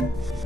you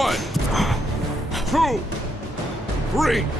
One, two, three.